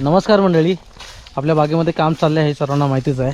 नमस्कार मंडळी. आपल्या बागेमध्ये काम चाललं आहे हे सर्वांना माहितीच आहे.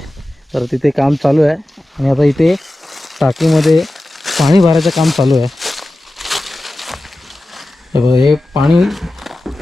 तर तिथे काम चालू आहे. आणि आता इथे टाकीमध्ये पाणी भरायचं काम चालू आहे. हे हे पाणी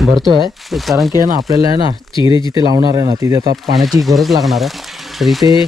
भरतो आहे कारण की आहे ना आपल्याला आहे ना चिरे जिथे लावणार आहे ना तिथे आता पाण्याची गरज लागणार आहे. तर इथे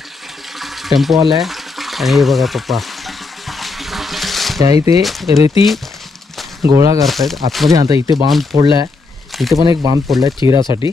टेम्पो आला आहे. आणि हे बघा पप्पा. त्या इथे रेती गोळा करत आहेत आतमध्ये आता इथे बांध फोडला आहे. इथे पण एक बांध फोडला आहे चिरासाठी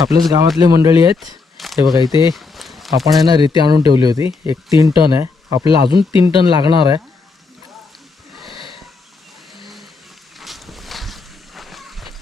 आपल्याच गावातले मंडळी आहेत. हे बघा इथे आपण आहे ना रेती आणून ठेवली होती. एक तीन टन आहे. आपल्याला अजून तीन टन लागणार आहे.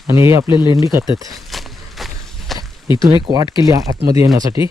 आणि हे आपले लेंडी खत आहेत इथून एक वाट केली आतमध्ये येण्यासाठी.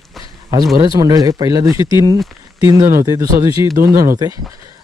आज बरेच मंडळी आहे पहिल्या दिवशी तीन तीन जण होते. दुसऱ्या दिवशी दोन जण होते.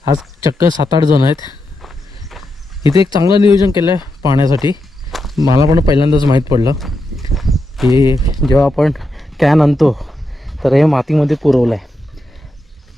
आज चक्क सात आठ जण आहेत. इथे एक चांगलं नियोजन केलं आहे पाहण्यासाठी मला पण पहिल्यांदाच माहीत पडलं की जेव्हा आपण कॅन आणतो तर हे मातीमध्ये पुरवलं आहे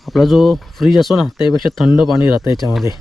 आपला जो फ्रीज असतो ना त्यापेक्षा थंड पाणी राहतं याच्यामध्ये.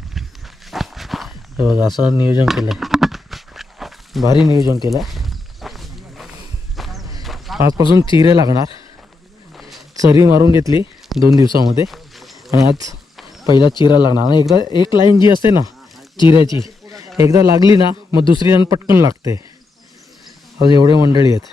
बघा असं नियोजन केलं आहे भारी नियोजन केलं आहे आजपासून चिरे लागणार. चरी मारून घेतली दोन दिवसामध्ये. आणि आज पहिला चिरा लागणार. आणि एकदा एक लाईन जी असते ना चिऱ्याची एकदा लागली ना मग दुसरी जण पटकन लागते. आज एवढे मंडळी आहेत.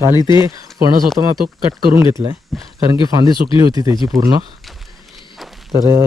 काली ते फणस होता ना तो कट करून घेतला आहे कारण की फांदी सुकली होती त्याची पूर्ण. तर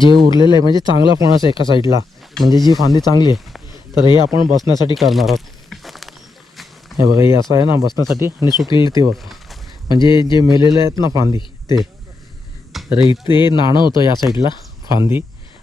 जे उरलेलं आहे म्हणजे चांगला फणस आहे एका साईडला. म्हणजे जी फांदी चांगली आहे. तर हे आपण बसण्यासाठी करणार आहोत. हे बघा हे असं आहे ना बसण्यासाठी. आणि सुकलेली ते बघा. म्हणजे जे मेलेले आहेत ना फांदी ते. तर इथे नाणं होतं या साईडला फांदी.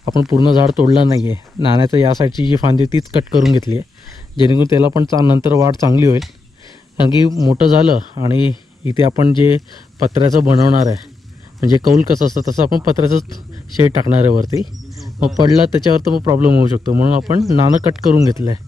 आपण पूर्ण झाड तोडलं नाही आहे नाण्याचं या साईडची जी फांदी तीच कट करून घेतली आहे. जेणेकरून त्याला पण चा नंतर वाढ चांगली होईल. कारण की मोठं झालं आणि इथे आपण जे पत्र्याचं बनवणार आहे म्हणजे कौल कसं असतं तसं आपण पत्र्याचं शेड टाकणार आहे वरती. मग पडला त्याच्यावर तर मग प्रॉब्लेम होऊ शकतो. म्हणून आपण नाणं कट करून घेतलं आहे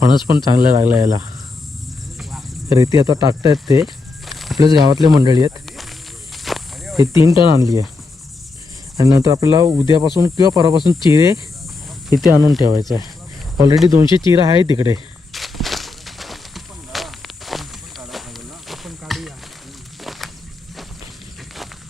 फणस पण चांगलं लागलं याला. रेती आता टाकतायत ते. आपल्याच गावातले मंडळी आहेत. हे तीन टन आणली आहे. आणि नंतर आपल्याला उद्यापासून किंवा परवापासून चिरे इथे आणून ठेवायचं आहे. ऑलरेडी दोनशे चिरा आहे तिकडे.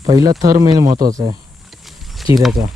पहिला थर मेन महत्त्वाचा आहे चिऱ्याचा.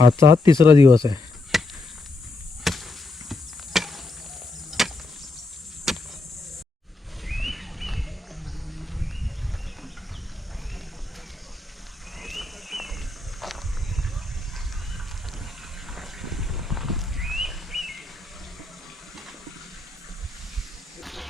आजचा हा तिसरा दिवस आहे.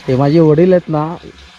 ते माझे वडील आहेत ना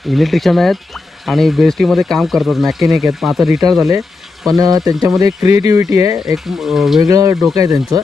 इलेक्ट्रिशियन आहेत आणि बेस्टीमध्ये काम करतात मॅकॅनिक आहेत. पण आता रिटायर झाले. पण त्यांच्यामध्ये एक क्रिएटिव्हिटी आहे. एक वेगळं डोकं आहे त्यांचं.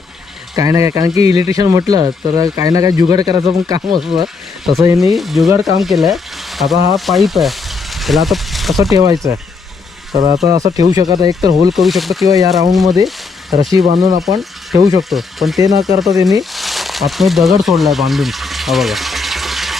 काय ना काय कारण की इलेक्ट्रिशियन म्हटलं तर काही ना काही जुगाड करायचं पण काम असतं. तसं यांनी जुगाड काम केलं आहे आता हा पाईप आहे. त्याला आता कसं ठेवायचं आहे तर आता असं ठेवू शकत एक तर होल करू शकतो किंवा या राऊंडमध्ये रशी बांधून आपण ठेवू शकतो. पण ते न करता त्यांनी आतमध्ये दगड सोडला आहे बांधून. हा बघा.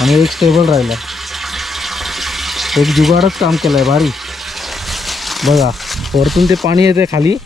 आणि एक स्टेबल राहिला. एक जुगाडच काम केलं आहे भारी. बघा वरतून ते पाणी येते खाली.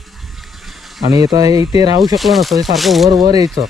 आणि आता हे इथे राहू शकलं नसतं हे सारखं वर वर यायचं.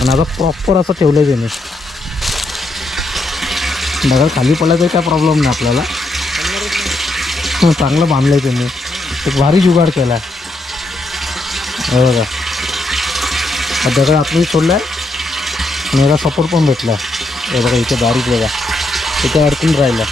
आणि आता प्रॉपर असं ठेवलं आहे त्याने. बघा खाली पडायचं तरी काय प्रॉब्लेम नाही आपल्याला. चांगलं बांधलं आहे त्यांनी. एक भारी जुगाड केला आहे बघा. हा दगड आतमध्ये सोडला आहे मेरा सपोर्ट पण भेटला हे? बघा इथे बारीक बघा. इथे अडकून राहिला.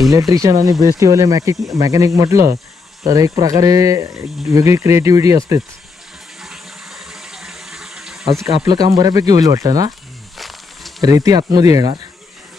इलेक्ट्रिशियन आणि बेस्टीवाले मॅकिक मॅकॅनिक म्हटलं तर एक प्रकारे वेगळी क्रिएटिव्हिटी असतेच. आज आपलं काम बऱ्यापैकी होईल वाटतं ना? रेती आतमध्ये येणार.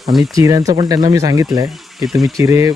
आणि चिऱ्यांचं पण त्यांना मी सांगितलं आहे की तुम्ही चिरे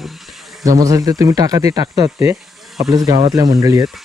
जमत असेल तर तुम्ही टाका ते टाकतात ते. आपल्याच गावातल्या मंडळी आहेत.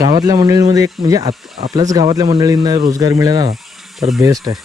गावातल्या मंडळींमध्ये एक म्हणजे आप आपल्याच गावातल्या मंडळींना रोजगार मिळाला ना तर बेस्ट आहे.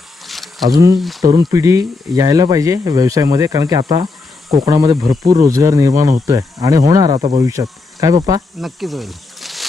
अजून तरुण पिढी यायला पाहिजे व्यवसायामध्ये कारण की आता कोकणामध्ये भरपूर रोजगार निर्माण होतो आहे आणि होणार आता भविष्यात. काय पप्पा? नक्कीच होईल.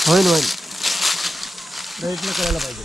होईल होईल. प्रयत्न करायला पाहिजे.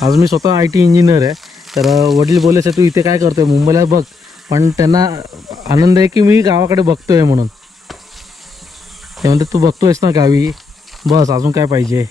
आज मी स्वतः आय टी इंजिनियर आहे तर वडील बोलायचं तू इथे काय करतोय? मुंबईला बघ. पण त्यांना आनंद आहे की मी गावाकडे बघतोय म्हणून. ते म्हणतात तू बघतोयस ना गावी? बस अजून काय पाहिजे?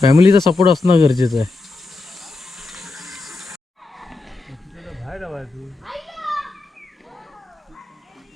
फॅमिलीचा सपोर्ट असणं गरजेचं आहे.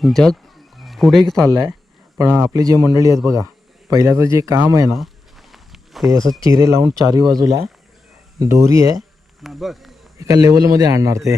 जग पुढे चाललं आहे पण आपली जी मंडळी आहेत बघा पहिल्याचं जे काम आहे ना ते असं चिरे लावून चारी बाजूला दोरी आहे. एका लेवलमध्ये आणणार ते.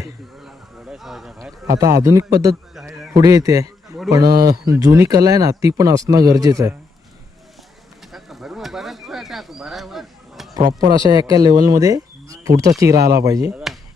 आता आधुनिक पद्धत पुढे येते. पण जुनी कला आहे ना ती पण असणं गरजेचं आहे. प्रॉपर अशा एका लेवलमध्ये पुढचा चिरा आला पाहिजे.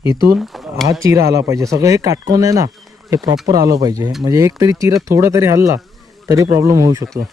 इथून हा चिरा आला पाहिजे. सगळं हे काटकोन आहे ना हे प्रॉपर आलं पाहिजे. म्हणजे एक तरी चिरा थोडा तरी हल्ला तरी प्रॉब्लेम होऊ शकतो.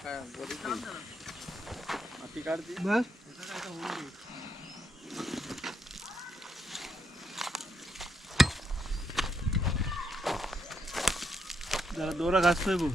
दोरा घासतोय बघ.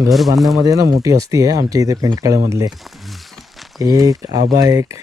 घर बांधण्यामध्ये ना मोठी हस्ती आहे आमच्या इथे पेंटकाळ्यामधले एक आबा एक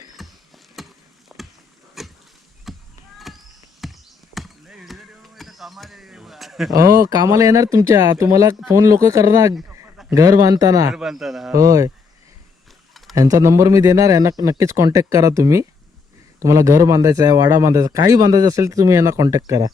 हो कामाला येणार तुमच्या. तुम्हाला फोन लोक करणार घर बांधताना. होय. यांचा नंबर मी देणार आहे. ना नक्कीच कॉन्टॅक्ट करा तुम्ही. तुम्हाला घर बांधायचं आहे वाडा बांधायचा काही बांधायचं असेल तर तुम्ही यांना कॉन्टॅक्ट करा.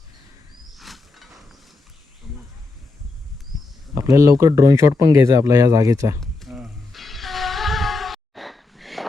आपल्याला लवकर ड्रोन शॉट पण घ्यायचा आहे आपल्या या जागेचा.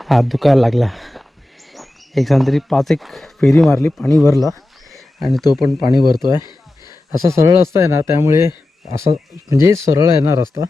हात दुखायला लागला. एक तरी पाच एक फेरी मारली पाणी भरलं आणि तो पण पाणी भरतो आहे असं सरळ रस्ता आहे ना त्यामुळे असं म्हणजे सरळ आहे ना रस्ता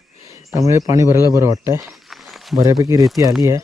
त्यामुळे पाणी भरायला बरं वाटतं आहे बऱ्यापैकी रेती आली आहे.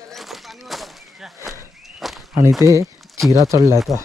आणि ते चिरा चढला आता.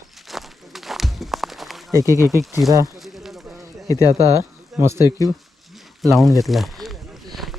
एक एक एक एक चिरा. इथे आता मस्तपैकी लावून घेतला आहे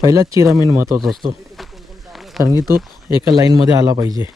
पहिलाच चिरा मेन महत्त्वाचा असतो. कारण की तो एका लाईनमध्ये आला पाहिजे.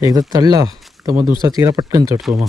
एकदा चढला तर मग दुसरा चिरा पटकन चढतो मग.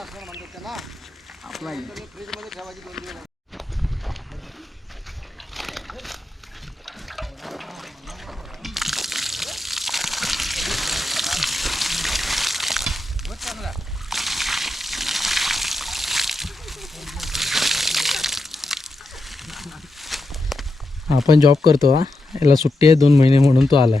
आपण जॉब करतो हा. याला सुट्टी आहे दोन महिने म्हणून तो आलाय.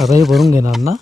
आता हे भरून घेणार ना?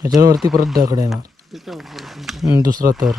ह्याच्यावरती परत दगड येणार. दुसरा तर.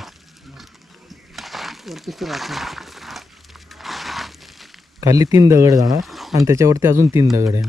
खाली तीन दगड जाणार आणि त्याच्यावरती अजून तीन दगड आहे.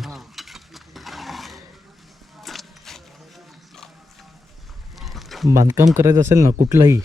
बांधकाम करायचं असेल ना कुठलंही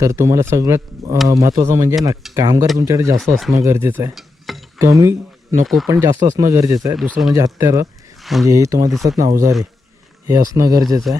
तर तुम्हाला सगळ्यात महत्त्वाचं म्हणजे ना कामगार तुमच्याकडे जास्त असणं गरजेचं आहे. कमी नको पण जास्त असणं गरजेचं आहे. दुसरं म्हणजे हत्यारं म्हणजे हे तुम्हाला दिसत ना अवजारे हे असणं गरजेचं आहे.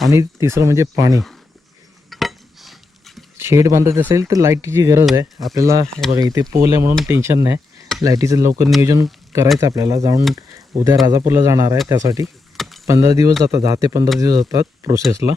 आणि तिसरं म्हणजे पाणी. शेड बांधायचं असेल तर लाईटीची गरज आहे. आपल्याला बघा इथे पोल आहे म्हणून टेन्शन नाही. लाईटीचं लवकर नियोजन करायचं आपल्याला. जाऊन उद्या राजापूरला जाणार आहे त्यासाठी. पंधरा दिवस जातात दहा ते पंधरा दिवस जातात प्रोसेसला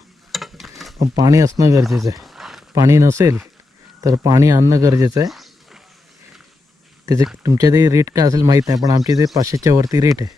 पण पाणी असणं गरजेचं आहे. पाणी नसेल तर पाणी आणणं गरजेचं आहे. त्याचे तुमच्या ते रेट काय असेल माहीत नाही पण आमच्या इथे पाचशेच्या वरती रेट आहे.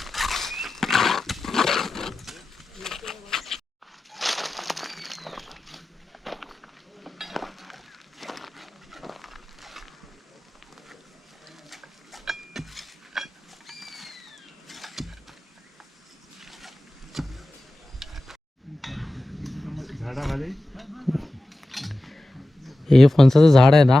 हे फणसाचं झाड आहे ना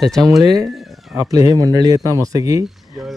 त्याच्यामुळे आपले हे मंडळी आहेत ना मस्त की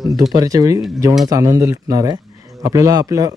दुपारच्या वेळी जेवणाचा आनंद लुटणार आहे आपल्याला आपल्या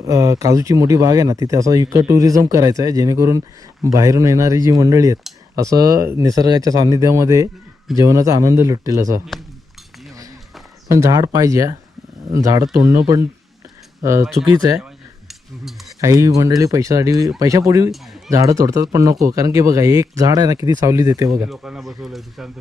काजूची मोठी बाग आहे ना तिथे असं इको टुरिझम करायचं आहे जेणेकरून बाहेरून येणारी जी मंडळी आहेत असं निसर्गाच्या सान्निध्यामध्ये जेवणाचा आनंद लुटतील असं पण झाड पाहिजे हा. झाड तोडणं पण चुकीचं आहे काही मंडळी पैशासाठी पैशापोटी झाडं तोडतात पण नको. कारण की बघा एक झाड आहे ना किती सावली देते बघा. लोकांना शांत.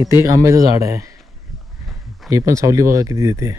इथे एक आंब्याचं झाड आहे. हे पण सावली बघा किती देते.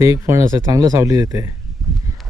ते एक फणस आहे चांगलं सावली देते.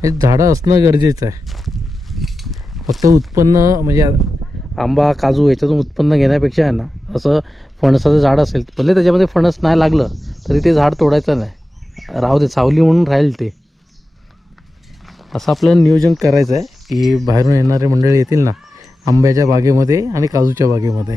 हे झाडं असणं गरजेचं आहे. फक्त उत्पन्न म्हणजे आंबा काजू याच्यातून उत्पन्न घेण्यापेक्षा आहे ना असं फणसाचं झाड असेल भले त्याच्यामध्ये फणस नाही लागलं तरी ते झाड तोडायचं नाही. राहू दे सावली म्हणून राहील ते. असं आपलं नियोजन करायचं आहे की बाहेरून येणारे मंडळी येतील ना आंब्याच्या बागेमध्ये आणि काजूच्या बागेमध्ये.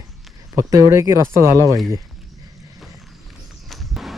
फक्त एवढं आहे की रस्ता झाला पाहिजे.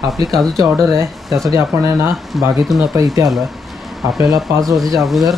आपली काजूची ऑर्डर आहे त्यासाठी आपण आहे ना बागेतून आता इथे आलो आहे. आपल्याला पाच वाजेच्या अगोदर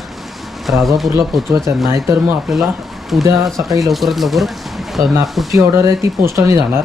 राजापूरला पोचवायचं आहे नाहीतर मग आपल्याला उद्या सकाळी लवकरात लवकर नागपूरची ऑर्डर आहे ती पोस्टाने जाणार.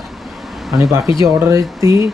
आणि बाकीची ऑर्डर आहे ती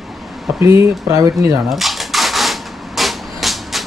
आपली प्रायव्हेटनी जाणार.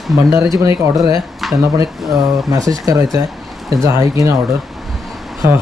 भंडाऱ्याची पण एक ऑर्डर आहे. त्यांना पण एक मेसेज करायचा आहे. त्यांचा आहे की नाही ऑर्डर? हां.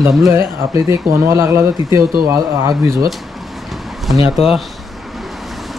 दमलो आहे आपल्या इथे एक वनवा लागला तर तिथे होतो वा आग विजवत. आणि आता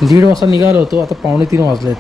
दीड वाजता निघालो होतो. आता पावणे तीन वाजलेत.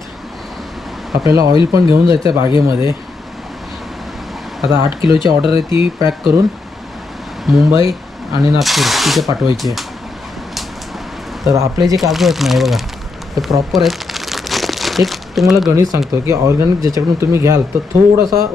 आपल्याला ऑइल पण घेऊन जायचं आहे बागेमध्ये. आता आठ किलोची ऑर्डर आहे ती पॅक करून मुंबई आणि नागपूर तिथे पाठवायची आहे. तर आपले जे काजू आहेत ना हे बघा ते प्रॉपर आहेत. एक तुम्हाला गणित सांगतो की ऑर्गॅनिक ज्याच्याकडून तुम्ही घ्याल तर थोडासा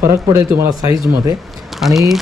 फरक पडेल तुम्हाला साईजमध्ये आणि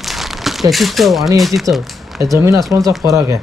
त्याची चव आणि याची चव या जमीन आसमानचा फरक आहे.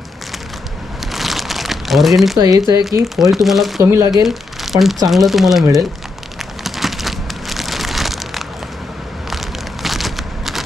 ऑर्गॅनिकचा हेच आहे की फळ तुम्हाला कमी लागेल पण चांगलं तुम्हाला मिळेल.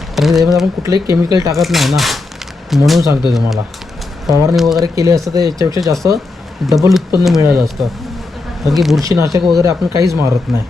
कारण त्याच्यामध्ये आपण कुठलंही केमिकल टाकत नाही ना म्हणून सांगतो तुम्हाला. फवारणी वगैरे केली असतं तर याच्यापेक्षा जास्त डबल उत्पन्न मिळालं असतं. कारण की बुरशीनाशक वगैरे आपण काहीच मारत नाही.